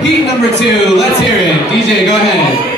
Heat number two. Let's hear it. DJ, go ahead.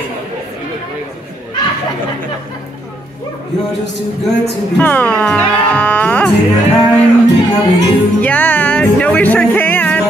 You're just too good to be Aww. Take my hand, cover you. Yeah, no, we sure can.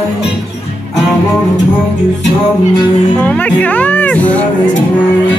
I wanna hold you so much. Oh my gosh. Love is mine,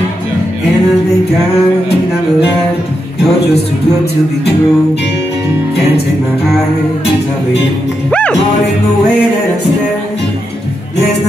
and I think I never left. You're just too good to be true. Can't take my eyes off of you. Woo! All in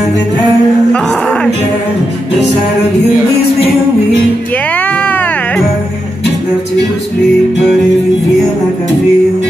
nothing else to there. The sight of you leaves me weak. Yeah. Words left to speak, but if you feel like I feel,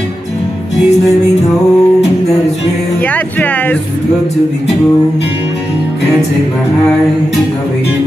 please let me know that it's real. Yeah, Jess. It's too good to be true. Can't take my eyes off you.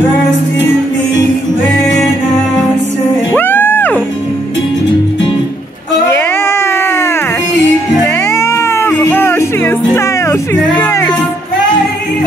Trust in me when I say. Woo! Oh, Yeah. baby, Damn. Oh, she is style. She's great.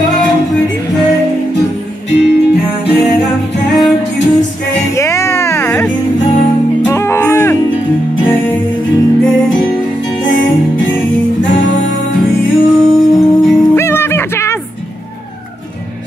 Oh, pretty